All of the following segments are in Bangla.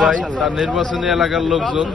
ভাই তার নির্বাচনী এলাকার লোকজন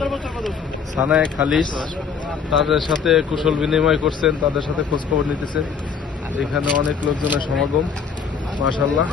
সানায় খালিস তাদের সাথে কুশল বিনিময় করছেন তাদের সাথে খোঁজখবর নিতেছেন এখানে অনেক লোকজনের সমাগম মাশাল্লাহ।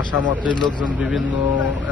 আসা মাত্রই লোকজন বিভিন্ন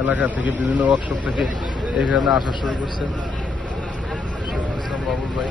এলাকা থেকে বিভিন্ন ওয়ার্কশপ থেকে এখানে আসা শুরু করছেন বাবুল ভাই।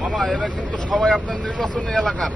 মামা এরা কিন্তু সবাই আপনার নির্বাচনী এলাকার।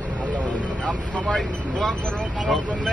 সবাই দোয়া করো মামার জন্য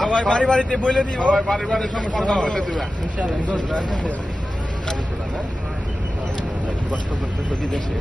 সবাই বাড়ি বাড়িতে বলে দিই সবাই বাড়ি বাড়ি কথা বলে দিবে। কষ্ট করতেছে বিদেশে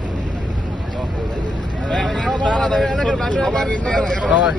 সবার সবাই।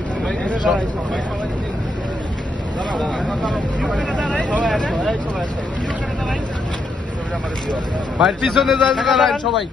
পিছনে যান সবাই।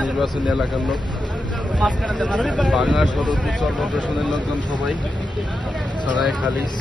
নির্বাচনী এলাকার লোক বাংলা সদর উচ্চ প্রদর্শনের লোকজন সবাই সরাই খালিস।